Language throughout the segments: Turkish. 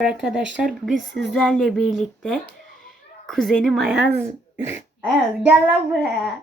Arkadaşlar bugün sizlerle birlikte kuzenim Ayaz Ayaz gel lan buraya.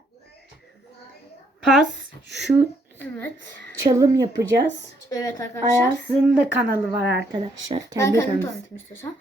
Pas, şut, Evet. çalım yapacağız. Evet arkadaşlar. Ayaz'ın da kanalı var arkadaşlar. ben Kendi kendimi kanalı. tanıtayım istiyorsan.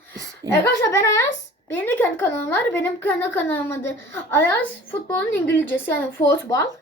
Arkadaşlar ben Ayaz. Benim de kendi kanalım var. Benim kendi kanalım adı Ayaz Futbolun İngilizcesi yani futbol.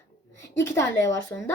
İki tane L var sonunda.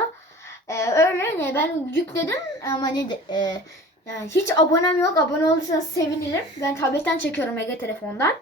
Ee, öyle ne ben yükledim ama ne de, e, yani hiç abonem yok. Abone olursanız sevinirim. Ben tabletten çekiyorum Ege telefondan.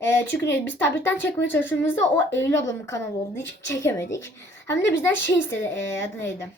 Ee, çünkü biz tabletten çekmeye çalıştığımızda o Eylül ablamın kanalı olduğu için çekemedik. Hem de bizden şey istedi. E, adı neydi?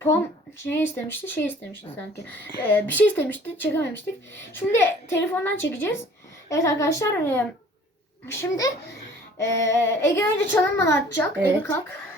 Pom şey istemişti, şey istemişti sanki. Ee, bir şey istemişti, çekememiştik. Şimdi telefondan çekeceğiz. Evet arkadaşlar, e, şimdi e, Ege önce çalım bana atacak. Ege Evet. kalk.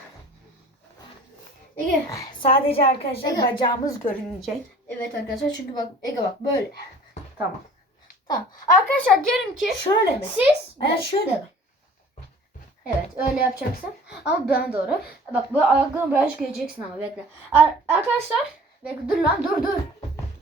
Ege. Sadece arkadaşlar Ege. bacağımız görünecek. Evet arkadaşlar çünkü bak Ege bak böyle. Tamam. Tamam. Arkadaşlar diyelim ki Şöyle mi? siz Evet şöyle mi? Evet öyle yapacaksın. Ama bana doğru. Bak böyle ayaklarını birazcık geleceksin ama bekle. Ar- arkadaşlar bekle dur lan dur dur.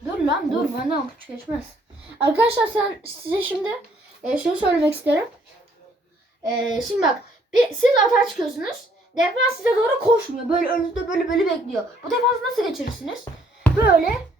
Dur lan dur bana avuç geçmez. Arkadaşlar sen size şimdi e, şunu söylemek isterim. E, şimdi bak bir, siz atağa çıkıyorsunuz. Defans size doğru koşmuyor. Böyle önünüzde böyle böyle bekliyor. Bu defansı nasıl geçirirsiniz? Böyle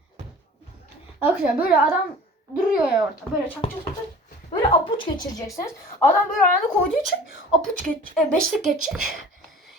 Arkadaşlar böyle adam duruyor ya orada. Böyle çak çak çak. Böyle apuç geçireceksiniz. Adam böyle ayağını koyduğu için apuç geç, e, beşlik geçecek.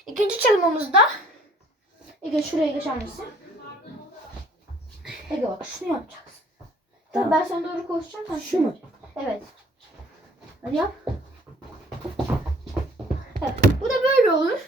İkinci çalımımızda Ege şuraya geçer misin? Ege bak şunu yapacaksın. Tamam. Ben sana doğru koşacağım. Sen Şu mu? Evet. Hadi yap. Evet, Bu da böyle olur.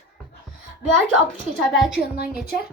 Belki apuç geçer, belki yanından geçer.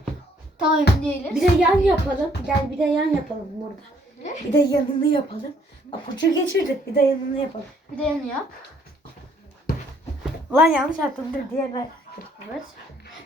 Tam emin değiliz. Bir de yan yapalım. Gel bir de yan yapalım burada. Ne? Bir de yanını yapalım. Apucu geçirdik. Bir de yanını yapalım. Bir de yanı yap. Lan yanlış yaptım. Dur diğer ben. Evet.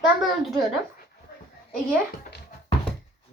Ben böyle duruyorum. Ege.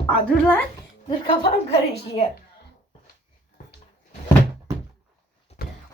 Aa, dur lan. Dur kafam karışıyor.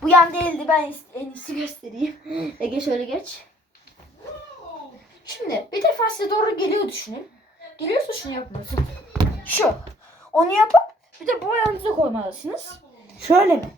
Bu yan değildi. Ben en iyisi göstereyim. Ege şöyle geç. Şimdi bir defa size doğru geliyor düşünün. Geliyorsa şunu yapmalısın. Şu. Onu yapıp bir de bu ayağınıza koymalısınız. Şöyle mi?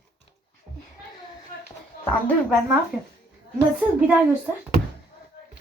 Tamam dur ben ne yapıyorum? Nasıl bir daha göster.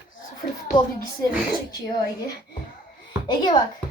Sıfır futbol bilgisi beni çekiyor Ege. Ege bak.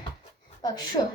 Bak şu.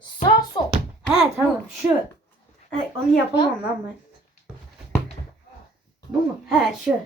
Sağ sol. He tamam şu. Onu yapamam lan ben. Bu mu? He şu.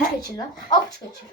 Apuç geçir lan. Apuç geçir.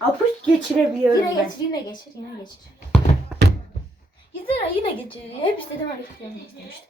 Apuç geçirebiliyorum Yine ben. geçir, yine geçir, yine geçir. Yine, yine geçir. Hep istediğim hareketlerini istemiştim.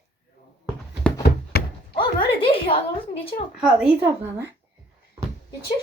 Oğlum öyle değil ya. Doğrusunu geçir oğlum. Halıyı topla lan. Geçir.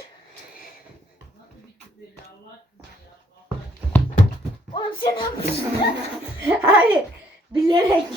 Oğlum sen ne yapıyorsun? Hayır. Bilerek.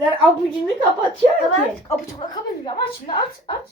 Sen apucunu kapatıyorsun ben ki. apuçukla kapatacağım. Aç şimdi at, at.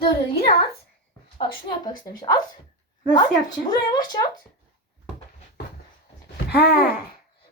Dur dur yine at. Bak şunu yapmak istemiştim. At. Nasıl at. yapacaksın? Buraya yavaşça at. He.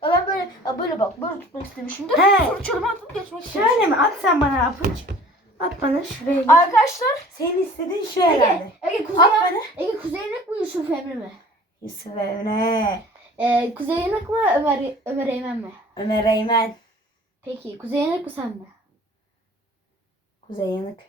Ya ben böyle ya böyle bak böyle tutmak istemişimdir. He. Sonra çölüme atıp geçmek istemiştim. Şöyle mi? At sen bana apuç. At bana şuraya. git. Arkadaşlar Senin istediğin şu herhalde. Ege, Ege Kuzey, At bana. Ege Kuzey Yemek mi Yusuf Emre mi? Yusuf Emre. Ee, Kuzey Yemek mi Ömer, Ömer Eymen mi? Ömer Eymen. Peki Kuzey Yemek mi sen mi? Kuzey Yanık.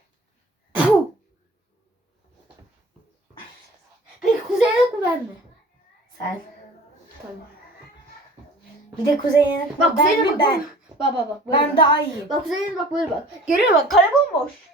Puh. Peki Kuzey Yemek mi ben mi? Sen. Tamam. Bir de Kuzey Yanık. Bak ben Kuzey mi Yemek ben? Bak bak bak. Böyle Ben bak. daha iyiyim. Bak Kuzey Yemek bak böyle bak. Geliyor bak kale bomboş.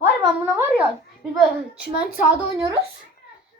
Var ben buna var ya. Biz böyle çimen sahada oynuyoruz.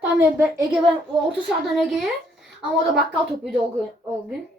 Tamam ben, Ege ben orta sahadan Ege'ye. Ama o da bakkal topuydu o gün. O gün.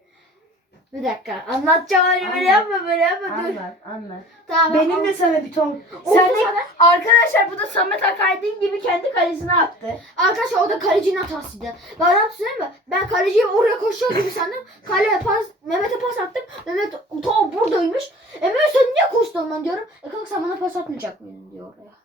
Bir dakika anlatacağım hani böyle Anlat. yapma böyle yapma dur. Anlat anlat. Tamam, Benim de sana bir ton. Sen de arkadaşlar bu da Samet Akaydın gibi kendi kalesine attı. Arkadaşlar o da kalecinin hatasıydı. Ne yaptım söyleyeyim mi? Ben kaleciyi oraya koşuyor gibi sandım. Kaleye pas, Mehmet'e pas attım. Mehmet ta buradaymış. E Mehmet sen niye koştun ondan diyorum. E kanka sen bana pas atmayacak mıydın diyor oraya.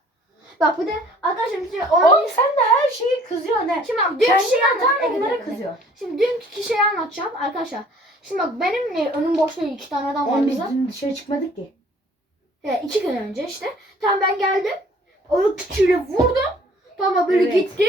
Bak bir de arkadaşlar bir şey Oğlum sen de her şeyi kızıyorsun ha. Şimdi bak dünkü Kendi şeyi anlatacağım. kızıyor. Şimdi dünkü şeyi anlatacağım arkadaşlar. Şimdi bak benim ne, önüm boş değil iki tane adam var biz bize. dün dışarı çıkmadık ki. Evet, iki gün önce işte. Tam ben geldim. Onu küçüğüyle vurdum. Tamam böyle Evet. gitti.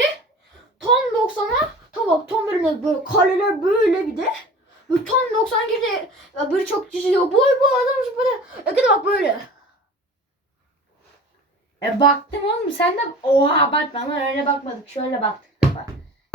Tam 90'a Tamam tam böyle böyle kaleler böyle bir de. Böyle tam 90 girdi. Ya böyle çok kişi diyor. Boy boy adam böyle. Ökede bak böyle. E baktım oğlum sen de oha bak bana öyle bakmadık şöyle baktık. Bak.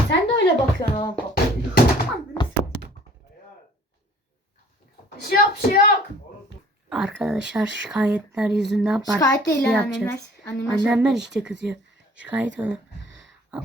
Sen de öyle bakıyorsun oğlum. Bir şey yok bir şey yok. Arkadaşlar şikayetler yüzünden Şikayet değil yapacağız. annemler. Annemler, Annemler işte kızıyor. Şikayet oluyor.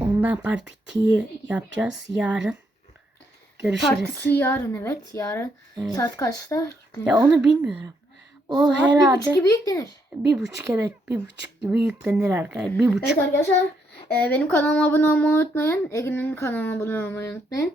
Ondan part 2'yi yapacağız yarın. Görüşürüz. Partisi yarın evet. Yarın Evet. saat kaçta? Ya onu bilmiyorum. O Saat bir herhalde buçuk gibi yüklenir. bir buçuk evet bir buçuk gibi yüklenir arkadaşlar. Bir buçuk. Evet arkadaşlar e, benim kanalıma abone olmayı unutmayın. Ege'nin kanalına abone olmayı unutmayın.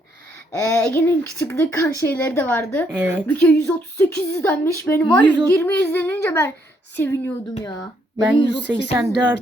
E, Ege'nin küçüklük kan şeyleri de vardı. Evet. Bir kere 138 izlenmiş. Benim var ya 130 20 izlenince ben seviniyordum ya. Ben Benim 138 184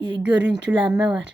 izlenmiş. görüntülenme var.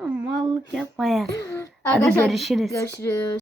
Mallık yapma ya. Hadi Arkadaşlar, görüşürüz. Görüşürüz.